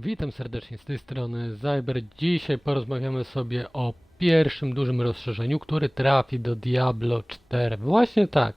Witam serdecznie z tej strony Zyber. Dzisiaj porozmawiamy sobie o pierwszym dużym rozszerzeniu, który trafi do Diablo 4. Właśnie tak.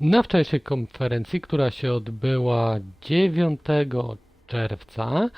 Na wczorajszej konferencji, która się odbyła 9 czerwca,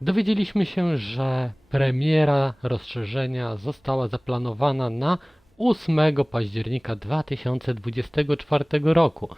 dowiedzieliśmy się, że premiera rozszerzenia została zaplanowana na 8 października 2024 roku.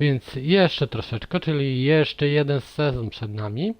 Więc jeszcze troszeczkę, czyli jeszcze jeden sezon przed nami.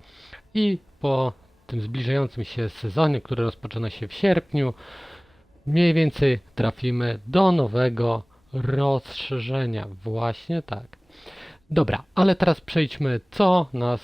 I po tym zbliżającym się sezonie, który rozpoczyna się w sierpniu, mniej więcej trafimy do nowego rozszerzenia. Właśnie tak. Dobra, ale teraz przejdźmy, co nas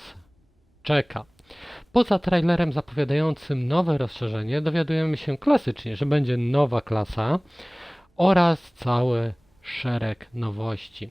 czeka. Poza trailerem zapowiadającym nowe rozszerzenie, dowiadujemy się klasycznie, że będzie nowa klasa oraz cały szereg nowości.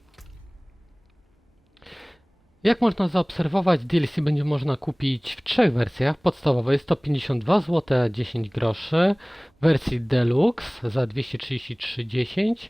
Jak można zaobserwować, DLC będzie można kupić w trzech wersjach. Podstawowej 152 zł 10 groszy, wersji Deluxe za 233,10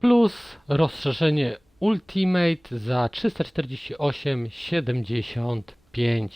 plus rozszerzenie Ultimate za 348,75.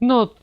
No,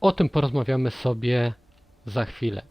o tym porozmawiamy sobie za chwilę.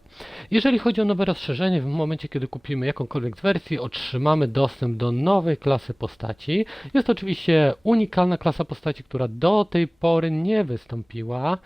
Jeżeli chodzi o nowe rozszerzenie, w momencie kiedy kupimy jakąkolwiek z wersji, otrzymamy dostęp do nowej klasy postaci. Jest to oczywiście unikalna klasa postaci, która do tej pory nie wystąpiła e,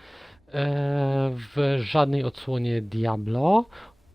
w żadnej odsłonie Diablo.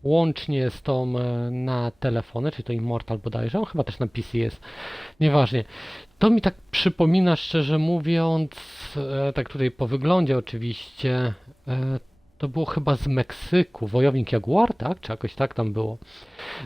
Łącznie z tą e, na telefony, czyli to Immortal bodajże, on chyba też na PC jest, nieważnie. To mi tak przypomina, szczerze mówiąc, e, tak tutaj po wyglądzie oczywiście, to było chyba z Meksyku, wojownik Jaguar, tak? Czy jakoś tak tam było?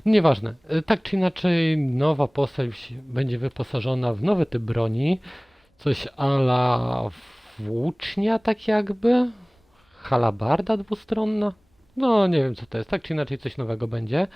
Nieważne. E, Tak czy inaczej, nowa postać będzie wyposażona w nowy typ broni. Coś ala włócznia, tak jakby. Halabarda dwustronna. No, nie wiem co to jest. Tak czy inaczej, coś nowego będzie.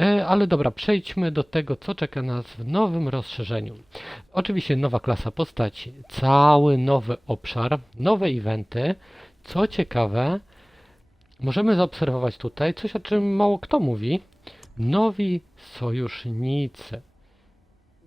E, Ale dobra, przejdźmy do tego, co czeka nas w nowym rozszerzeniu. Oczywiście nowa klasa postaci, cały nowy obszar, nowe eventy. Co ciekawe, możemy zaobserwować tutaj coś, o czym mało kto mówi. Nowi sojusznicy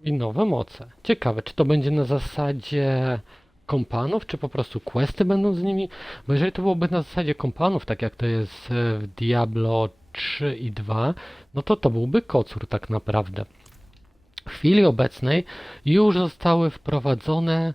i nowe moce. Ciekawe, czy to będzie na zasadzie kompanów, czy po prostu questy będą z nimi? Bo jeżeli to byłoby na zasadzie kompanów, tak jak to jest e, w Diablo 3 i 2, no to to byłby kocur tak naprawdę. W chwili obecnej już zostały wprowadzone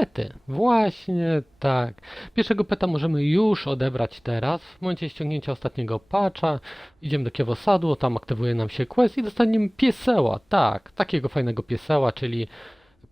pety. Właśnie tak. Pierwszego peta możemy już odebrać teraz. W momencie ściągnięcia ostatniego patcha idziemy do Kiewosadu, tam aktywuje nam się quest i dostaniemy pieseła. Tak, takiego fajnego pieseła, czyli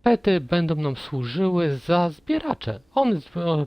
pety będą nam służyły za zbieracze. One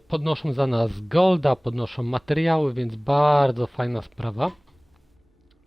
podnoszą za nas golda, podnoszą materiały, więc bardzo fajna sprawa.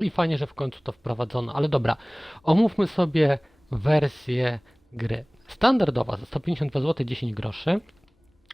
I fajnie, że w końcu to wprowadzono. Ale dobra, omówmy sobie wersję gry. Standardowa za 152 zł 10 groszy.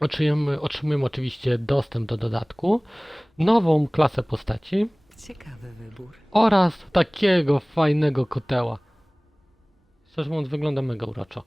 Otrzymujemy, otrzymujemy oczywiście dostęp do dodatku, nową klasę postaci Ciekawy wybór. oraz takiego fajnego koteła. Szczerze mówiąc, wygląda mega uroczo.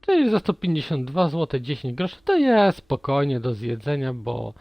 Czyli za 152 zł 10 groszy to jest spokojnie do zjedzenia, bo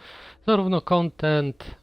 zarówno content,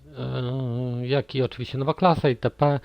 yy, jak i oczywiście nowa klasa itp.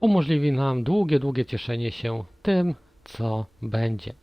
umożliwi nam długie, długie cieszenie się tym, co będzie.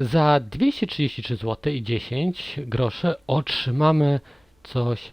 Za 233 zł i 10 groszy otrzymamy coś,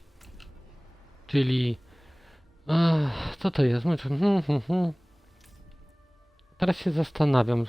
czyli co to jest? Hmm, hmm, hmm. Teraz się zastanawiam.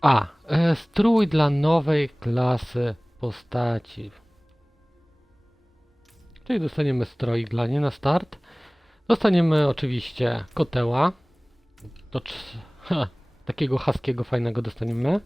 A, e, strój dla nowej klasy postaci. Czyli dostaniemy stroik dla nie na start. Dostaniemy oczywiście koteła. Ha, takiego haskiego fajnego dostaniemy.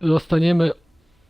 Dostaniemy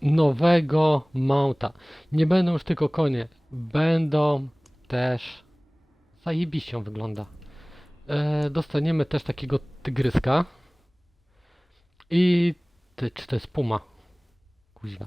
nowego mounta. Nie będą już tylko konie, będą też zajebiście on wygląda. E, dostaniemy też takiego tygryska i ty, czy to jest puma? Kuźwa.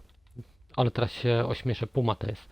Ale teraz się ośmieszę, puma to jest.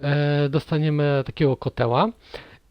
E, dostaniemy takiego koteła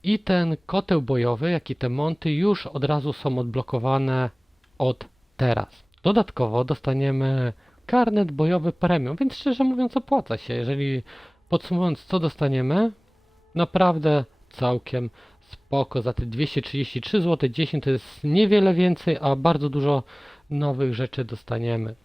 i ten koteł bojowy, jak i te monty już od razu są odblokowane od teraz. Dodatkowo dostaniemy karnet bojowy premium, więc szczerze mówiąc opłaca się. Jeżeli podsumowując co dostaniemy, naprawdę całkiem spoko. Za te 233 zł 10 to jest niewiele więcej, a bardzo dużo nowych rzeczy dostaniemy.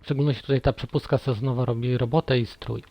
W szczególności tutaj ta przepustka sezonowa robi robotę i strój.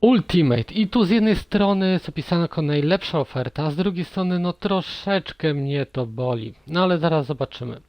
Ultimate. I tu z jednej strony jest opisana jako najlepsza oferta, a z drugiej strony no troszeczkę mnie to boli. No ale zaraz zobaczymy.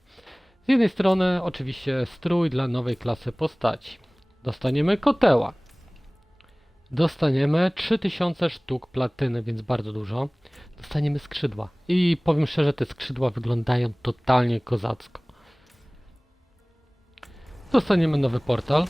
Z jednej strony oczywiście strój dla nowej klasy postaci. Dostaniemy koteła. Dostaniemy 3000 sztuk platyny, więc bardzo dużo. Dostaniemy skrzydła. I powiem szczerze, te skrzydła wyglądają totalnie kozacko. Dostaniemy nowy portal.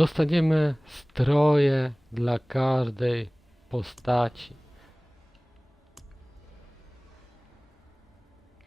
Dostaniemy stroje dla każdej postaci.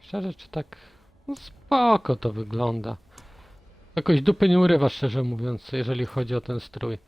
Szczerze, czy tak no spoko to wygląda. Jakoś dupy nie urywa, szczerze mówiąc, jeżeli chodzi o ten strój.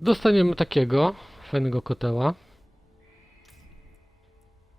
Dostaniemy takiego fajnego koteła.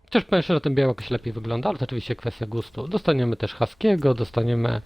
Chociaż powiem szczerze, ten biały jakoś lepiej wygląda, ale to oczywiście kwestia gustu. Dostaniemy też haskiego, dostaniemy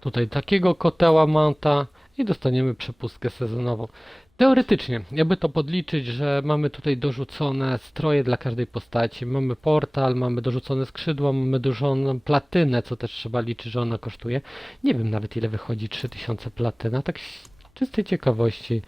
tutaj takiego koteła mounta i dostaniemy przepustkę sezonową. Teoretycznie, jakby to podliczyć, że mamy tutaj dorzucone stroje dla każdej postaci, mamy portal, mamy dorzucone skrzydła, mamy dorzuconą platynę, co też trzeba liczyć, że ona kosztuje. Nie wiem nawet ile wychodzi 3000 platyna, tak z czystej ciekawości.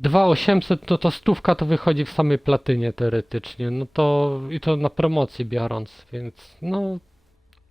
2800 to to stówka to wychodzi w samej platynie teoretycznie, no to i to na promocji biorąc, więc no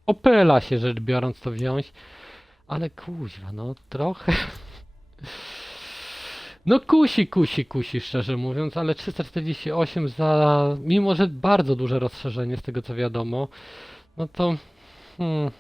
opyla się rzecz biorąc to wziąć, ale kuźwa, no trochę no kusi, kusi, kusi, szczerze mówiąc, ale 348 za, mimo że bardzo duże rozszerzenie z tego co wiadomo, no to, hmm,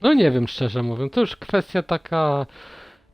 no nie wiem szczerze mówiąc, to już kwestia taka,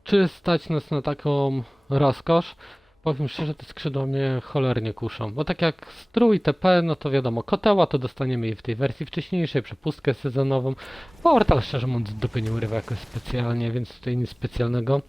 czy stać nas na taką rozkosz. Powiem szczerze, te skrzydła mnie cholernie kuszą, bo tak jak strój TP, no to wiadomo, koteła to dostaniemy i w tej wersji wcześniejszej, przepustkę sezonową, portal szczerze mówiąc dupy nie urywa jakoś specjalnie, więc tutaj nic specjalnego.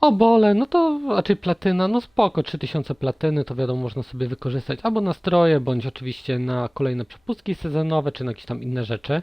Obole, no to raczej platyna, no spoko, 3000 platyny to wiadomo można sobie wykorzystać albo na stroje, bądź oczywiście na kolejne przepustki sezonowe, czy na jakieś tam inne rzeczy.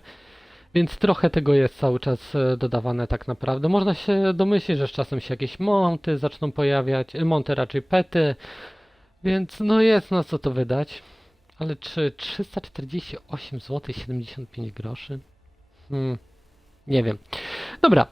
Więc trochę tego jest cały czas e, dodawane tak naprawdę. Można się domyślić, że z czasem się jakieś monty zaczną pojawiać, e, monty raczej pety, więc no jest na co to wydać. Ale czy 348 zł 75 groszy? Hmm, nie wiem. Dobra,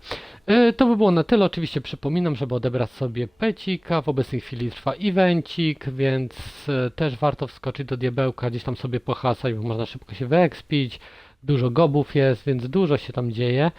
e, to by było na tyle. Oczywiście przypominam, żeby odebrać sobie pecika. W obecnej chwili trwa evencik, więc też warto wskoczyć do diabełka, gdzieś tam sobie pohasać, bo można szybko się wyekspić. Dużo gobów jest, więc dużo się tam dzieje.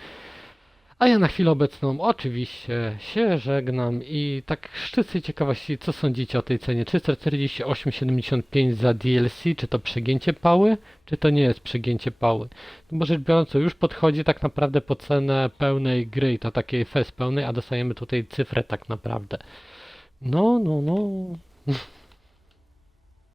A ja na chwilę obecną oczywiście się żegnam i tak czystej ciekawości, co sądzicie o tej cenie? 348,75 za DLC, czy to przegięcie pały, czy to nie jest przegięcie pały? No bo rzecz biorąc, już podchodzi tak naprawdę po cenę pełnej gry to takiej fest pełnej, a dostajemy tutaj cyfrę tak naprawdę. No, no, no.